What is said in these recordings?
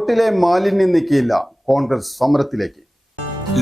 തോട്ടിലെ മാലിന്യം നീക്കിയില്ല കോൺഗ്രസ് സമരത്തിലേക്ക്.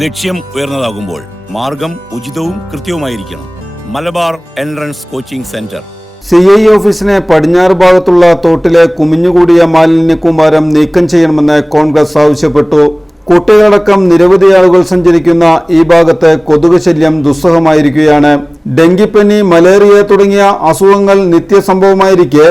ലക്ഷ്യം ഉയർന്നതാകുമ്പോൾ മാർഗം ഉചിതവും കൃത്യവുമായിരിക്കണം. Malabar entrance coaching centre. C I ഓഫീസിനെ പടിഞ്ഞാറ് ഭാഗത്തുള്ള തോട്ടിലെ കുമിഞ്ഞുകൂടിയ മാലിന്യ കൂമ്പാരം നീക്കം ചെയ്യണമെന്ന് കോൺഗ്രസ് ആവശ്യപ്പെട്ടു. കുട്ടികളടക്കം നിരവധി ആളുകൾ സഞ്ചരിക്കുന്ന ഈ ഭാഗത്ത് കൊതുക് ശല്യം ദുസ്സഹമായിരിക്കുകയാണ്. ഡെങ്കിപ്പനി മലേറിയ തുടങ്ങിയ അസുഖങ്ങൾ നിത്യസംഭവമായിരിക്കെ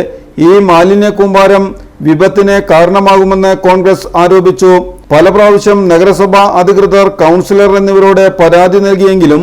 ഈ മാലിന്യ കൂമ്പാരം വിപത്തിന് കാരണമാകുമെന്ന് കോൺഗ്രസ് ആരോപിച്ചു. പല പ്രാവശ്യം നഗരസഭാ അധികൃതർ കൗൺസിലർ എന്നിവരോട് പരാതി നൽകിയെങ്കിലും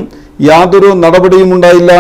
യാതൊരു നടപടിയും ഉണ്ടായില്ല.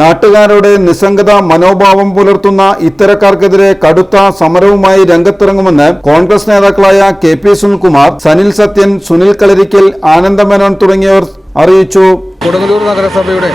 നാട്ടുകാരുടെ നിസ്സംഗത മനോഭാവം പുലർത്തുന്ന ഇത്തരക്കാർക്കെതിരെ കടുത്ത സമരവുമായി രംഗത്തിറങ്ങുമെന്ന് കോൺഗ്രസ് നേതാക്കളായ കെ പി സുനിൽകുമാർ സനിൽ സത്യൻ സുനിൽ കളരിക്കൽ ആനന്ദമേനോൻ തുടങ്ങിയവർ അറിയിച്ചു. കൊടുങ്ങല്ലൂർ നഗരസഭയുടെ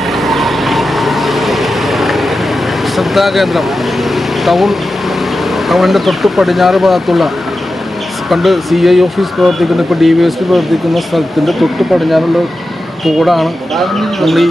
ശ്രദ്ധാകേന്ദ്രം ടൗൺ ടൗണിന്റെ തൊട്ട് പടിഞ്ഞാറ് ഭാഗത്തുള്ള പണ്ട് സി ഐ ഓഫീസ് പ്രവർത്തിക്കുന്ന ഇപ്പോൾ ഡി വി എസ് പി പ്രവർത്തിക്കുന്ന സ്ഥലത്തിന്റെ തൊട്ട് പടിഞ്ഞാറുള്ള തോടാണ് നമ്മൾ ഈ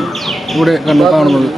ഇവിടെ കണ്ടു കാണുന്നത്.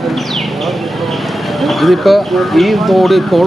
ഇതിപ്പോൾ ഈ തോട് ഇപ്പോൾ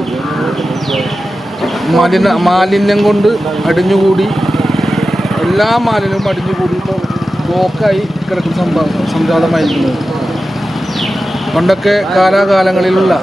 മാലിന്യ മാലിന്യം കൊണ്ട് അടിഞ്ഞുകൂടി എല്ലാ മാലിന്യവും അടിഞ്ഞുകൂടി ഇപ്പോൾ ബ്ലോക്കായി കിടക്കുന്ന സംഭവം സംജാതമായിരിക്കുന്നത് പണ്ടൊക്കെ കാലാകാലങ്ങളിലുള്ള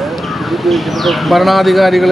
ഭരണാധികാരികൾ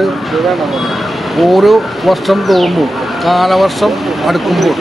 ഓരോ വർഷം തോന്നുമ്പോൾ കാലവർഷം അടുക്കുമ്പോൾ.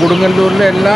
കൊടുങ്ങല്ലൂരിലെ എല്ലാ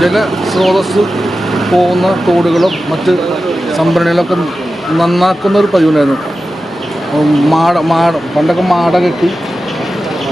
ജലസ്രോതസ് പോകുന്ന തോടുകളും മറ്റ് സംഭരണികളൊക്കെ നന്നാക്കുന്ന ഒരു പതിവുണ്ടായിരുന്നു മാട മാട പണ്ടൊക്കെ മാട കെട്ടി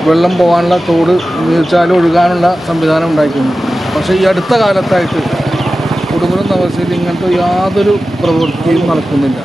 വെള്ളം പോകാനുള്ള തോട് നീർച്ചാലും ഒഴുകാനുള്ള സംവിധാനം ഉണ്ടായിക്കുന്നു പക്ഷേ ഈ അടുത്ത കാലത്തായിട്ട് കൊടുങ്ങല്ലൂർ നഗരസഭയിൽ ഇങ്ങനത്തെ യാതൊരു പ്രവൃത്തിയും നടക്കുന്നില്ല.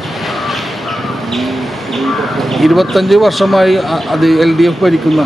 ഇരുപത്തഞ്ച് വർഷമായി അത് എൽ ഡി എഫ് ഭരിക്കുന്ന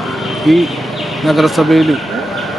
ഈ നഗരസഭയിൽ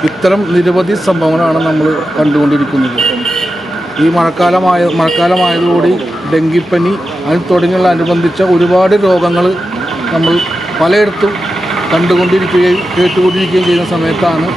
ഇത്തരം നിരവധി സംഭവങ്ങളാണ് നമ്മൾ കണ്ടുകൊണ്ടിരിക്കുന്നത്. ഈ മഴക്കാലമായ മഴക്കാലമായതോടുകൂടി ഡെങ്കിപ്പനി അതിന് തുടങ്ങിയുള്ള അനുബന്ധിച്ച ഒരുപാട് രോഗങ്ങൾ നമ്മൾ പലയിടത്തും കണ്ടുകൊണ്ടിരിക്കുകയും കേട്ടുകൊണ്ടിരിക്കുകയും ചെയ്യുന്ന സമയത്താണ്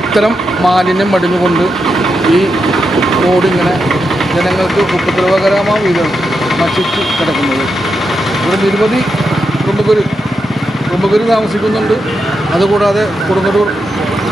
ഇത്തരം മാലിന്യം അടിഞ്ഞുകൊണ്ട് ഈ റോഡിങ്ങനെ ജനങ്ങൾക്ക് ഉപദ്രവകരമായ വിധം നശിച്ച് കിടക്കുന്നത്. ഇവിടെ നിരവധി പ്രമുഖർ പ്രമുഖർ താമസിക്കുന്നുണ്ട്. അതുകൂടാതെ കൊടുങ്ങല്ലൂർ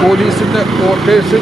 പോലീസിന്റെ ക്വാർട്ടേഴ്സ്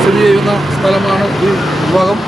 സ്ഥിതി ചെയ്യുന്ന സ്ഥലമാണ് ഈ വിഭാഗം.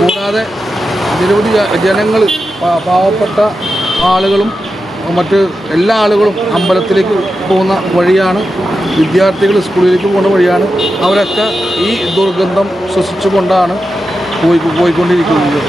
കൂടാതെ നിരവധി ജനങ്ങൾ പാവപ്പെട്ട ആളുകളും മറ്റ് എല്ലാ ആളുകളും അമ്പലത്തിലേക്ക് പോകുന്ന വഴിയാണ് വിദ്യാർത്ഥികൾ സ്കൂളിലേക്ക് പോകുന്ന വഴിയാണ്. അവരൊക്കെ ഈ ദുർഗന്ധം ശ്വസിച്ചുകൊണ്ടാണ് പോയി പോയിക്കൊണ്ടിരിക്കുന്നത്.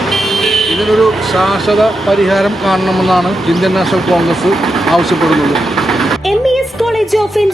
ഇതിനൊരു ശാശ്വത പരിഹാരം കാണണമെന്നാണ് ഇന്ത്യൻ നാഷണൽ കോൺഗ്രസ് ആവശ്യപ്പെടുന്നത്.